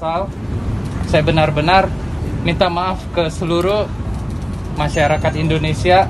menyesal. Saya benar-benar minta maaf ke seluruh masyarakat Indonesia,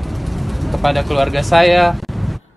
kepada keluarga saya.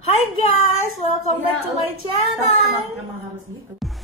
Hai guys, welcome back to my channel.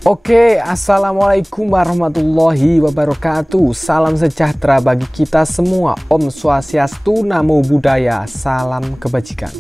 Oke, assalamualaikum warahmatullahi wabarakatuh. Salam sejahtera bagi kita semua. Om Swastiastu, Namo Buddhaya, salam kebajikan.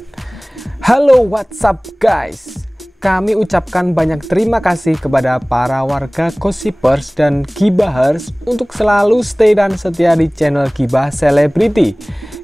Halo, what's up guys? Kami ucapkan banyak terima kasih kepada para warga Gossipers dan Gibahers untuk selalu stay dan setia di channel Gibah Celebrity.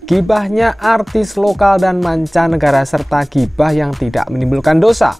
Gibahnya artis lokal dan mancanegara serta gibah yang tidak menimbulkan dosa.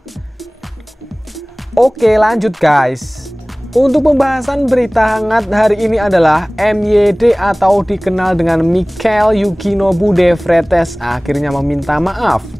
Oke lanjut guys. Untuk pembahasan berita hangat hari ini adalah MYD atau dikenal dengan Mikhail Yukinobu De Fretes akhirnya meminta maaf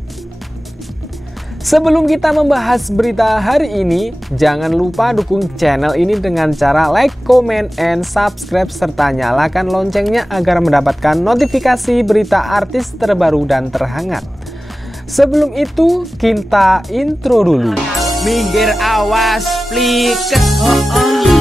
Sebelum kita membahas berita hari ini, jangan lupa dukung channel ini dengan cara like, comment, and subscribe serta nyalakan loncengnya agar mendapatkan notifikasi berita artis terbaru dan terhangat. Sebelum itu, kita intro dulu. Minggir awas, plikes. Oh, oh.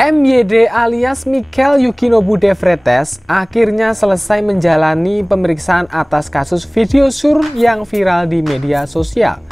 MYD alias Mikhail Yukinobu De Fretes akhirnya selesai menjalani pemeriksaan atas kasus video sur yang viral di media sosial.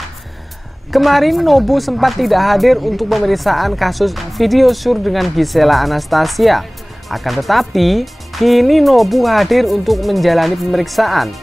Kemarin Nobu sempat tidak hadir untuk pemeriksaan kasus video sur dengan Gisela Anastasia. Akan tetapi, kini Nobu hadir untuk menjalani pemeriksaan.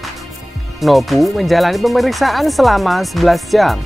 Nobu menjalani pemeriksaan selama 11 jam.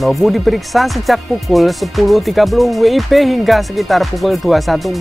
Nobu diperiksa sejak pukul 10.30 WIB hingga sekitar pukul 21.45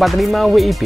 WIB.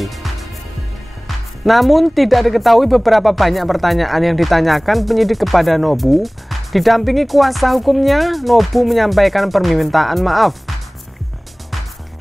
Namun tidak diketahui beberapa banyak pertanyaan yang ditanyakan penyidik kepada Nobu. Didampingi kuasa hukumnya, Nobu menyampaikan permintaan maaf.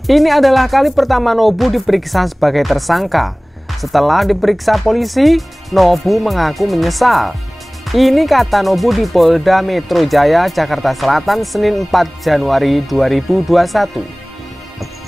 Ini adalah kali pertama Nobu diperiksa sebagai tersangka. Setelah diperiksa polisi, Nobu mengaku menyesal ini kata Nobu di Polda Metro Jaya, Jakarta Selatan, Senin 4 Januari 2021.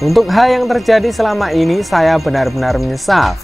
Untuk hal yang terjadi selama ini, saya benar-benar menyesal.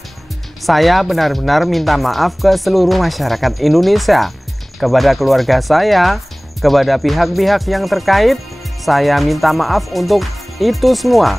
Saya benar-benar minta maaf ke seluruh masyarakat Indonesia, kepada keluarga saya, kepada pihak-pihak yang terkait. Saya minta maaf untuk itu semua.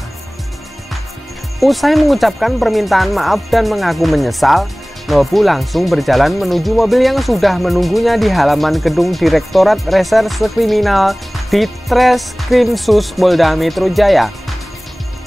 Usai mengucapkan permintaan maaf dan mengaku menyesal, Nobu langsung berjalan menuju mobil yang sudah menunggunya di halaman gedung Direktorat Reserse Kriminal di Treskrimsus Polda Metro Jaya.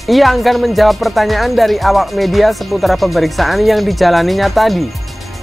Ia akan menjawab pertanyaan dari awak media seputar pemeriksaan yang dijalaninya tadi.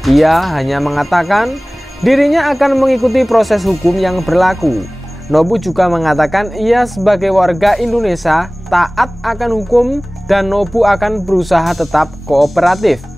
Ia hanya mengatakan dirinya akan mengikuti proses hukum yang berlaku. Nobu juga mengatakan ia sebagai warga Indonesia taat akan hukum dan Nobu akan berusaha tetap kooperatif.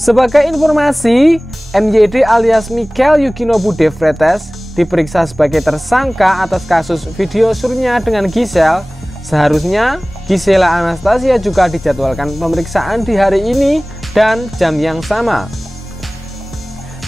Sebagai informasi, MYD alias Mikhail Yukinobu De Fretes diperiksa sebagai tersangka atas kasus video surnya dengan Gisel. Seharusnya Gisela Anastasia juga dijadwalkan pemeriksaan di hari ini dan jam yang sama.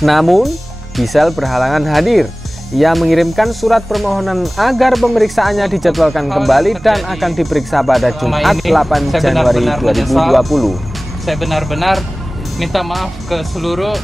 Namun, Gisel berhalangan hadir. Ia mengirimkan surat permohonan agar pemeriksaannya dijadwalkan kembali dan akan diperiksa pada Jumat 8 Januari 2020. Saya benar-benar minta maaf ke seluruh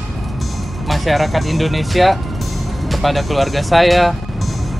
masyarakat Indonesia, kepada keluarga saya,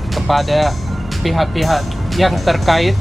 kepada pihak-pihak yang terkait.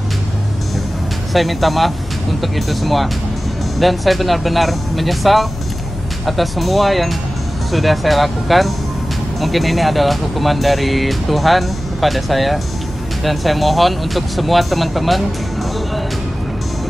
Saya minta maaf untuk itu semua. Dan saya benar-benar menyesal atas semua yang sudah saya lakukan. Mungkin ini adalah hukuman dari Tuhan kepada saya. Dan saya mohon untuk semua teman-teman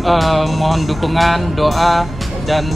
uh, mohon dukungan, doa, dan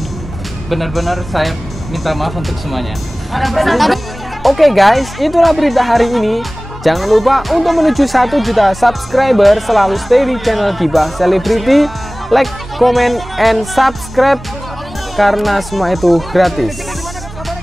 benar-benar saya minta maaf untuk semuanya. Oke okay guys, itulah berita hari ini. Jangan lupa untuk menuju 1 juta subscriber selalu stay di channel Gibah Celebrity, like, comment, and subscribe karena semua itu gratis.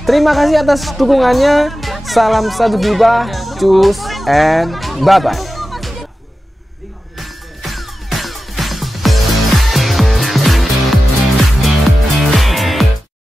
Terima kasih atas dukungannya. Salam satu Gibah, cus, and bye-bye.